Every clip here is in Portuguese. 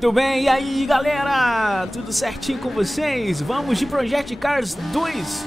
Muito bem, e aí galera? Tudo certinho com vocês? Vamos de Project Cars 2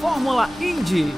Fórmula Indy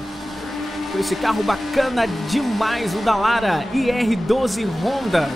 Com esse carro bacana demais, o da Lara IR12 Honda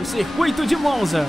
O circuito de Monza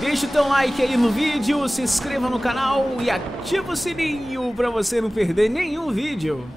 Deixa o teu like aí no vídeo, se inscreva no canal e ativa o sininho para você não perder nenhum vídeo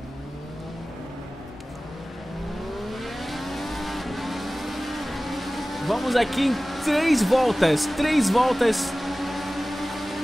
Vamos aqui em três voltas, três voltas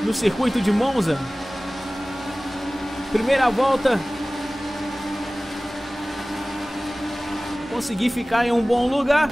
no circuito de Monza. Primeira volta. Consegui ficar em um bom lugar.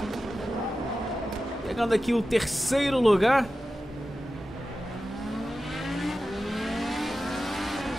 Pegando aqui o terceiro lugar.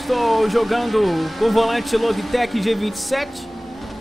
Estou jogando com o volante Logitech G27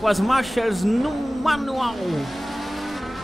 com as marchas no manual.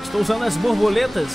Estou usando as borboletas.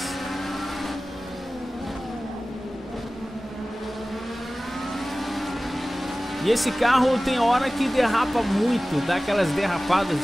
E esse carro tem hora que derrapa muito, dá aquelas derrapadas.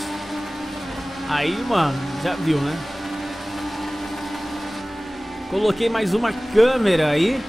Aí, mano, já viu, né? Coloquei mais uma câmera aí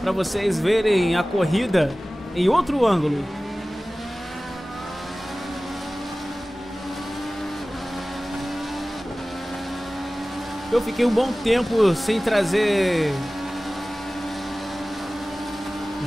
para vocês verem a corrida em outro ângulo. Eu fiquei um bom tempo sem trazer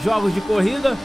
jogos de corrida.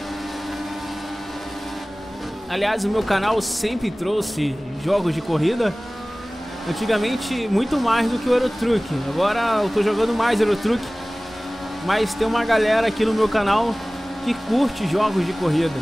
Aliás, o meu canal sempre trouxe jogos de corrida. Antigamente, muito mais do que o Eurotruck. Agora eu tô jogando mais Eurotruck. Mas tem uma galera aqui no meu canal que curte jogos de corrida.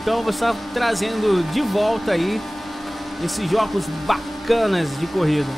Então eu vou estar trazendo de volta aí esses jogos bacanas de corrida.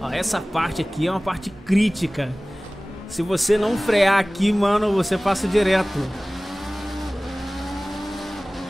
Ó, essa parte aqui é uma parte crítica. Se você não frear aqui, mano, você passa direto.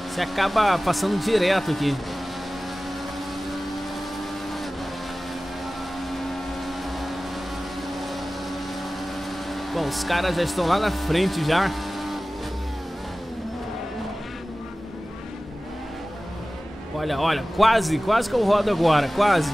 Você acaba passando direto aqui. Bom, os caras já estão lá na frente já. Olha, olha, quase, quase que eu rodo agora, quase.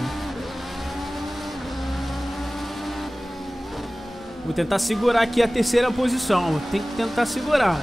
Vou tentar segurar aqui a terceira posição. Tem que tentar segurar.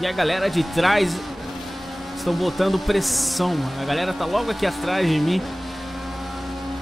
E a galera de trás estão botando pressão. A galera tá logo aqui atrás de mim.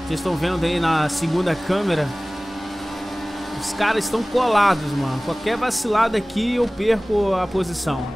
Vocês estão vendo aí na segunda câmera. Os caras estão colados, mano. Qualquer vacilada aqui eu perco a posição.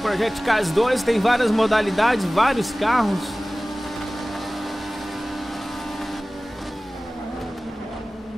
Project Cars 2 tem várias modalidades, vários carros.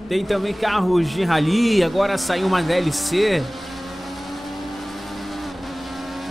Tem também carros de rally, agora saiu uma DLC.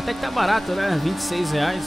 Até que tá barato, né? 26 reais.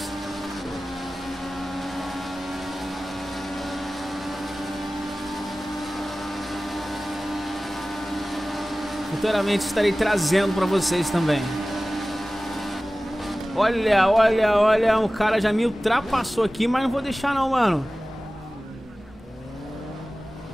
Futuramente estarei trazendo para vocês também. Olha, olha, olha, o cara já me ultrapassou aqui, mas não vou deixar não, mano.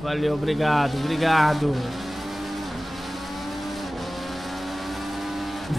Valeu, obrigado, obrigado.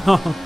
Não.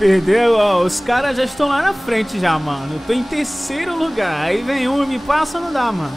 Perdeu, ó. Os caras já estão lá na frente já, mano. Eu tô em terceiro lugar. Aí vem um e me passa, não dá, mano.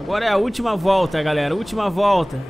Agora é a última volta, galera. Última volta.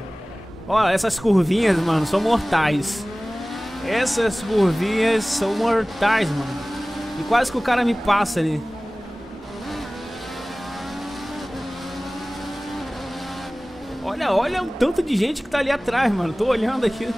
Ó, essas curvinhas, mano, são mortais. Essas curvinhas são mortais, mano. E quase que o cara me passa ali. Olha, olha o tanto de gente que tá ali atrás, mano. Tô olhando aqui.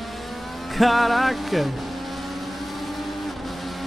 Caraca.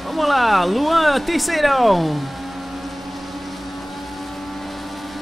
Vamos lá, Luan Terceirão.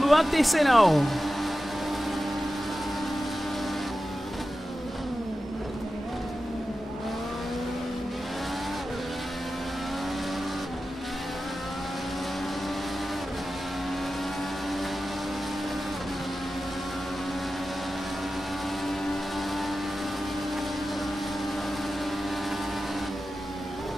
Luan Terceirão.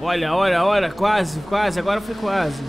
Olha, olha, olha, quase, quase, agora foi quase.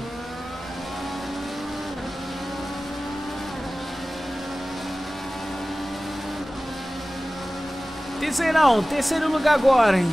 Terceirão, terceiro lugar agora, hein?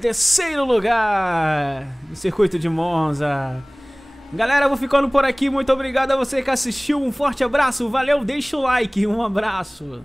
Terceiro lugar no circuito de Monza. Galera, vou ficando por aqui. Muito obrigado a você que assistiu. Um forte abraço. Valeu, deixa o like. Um abraço.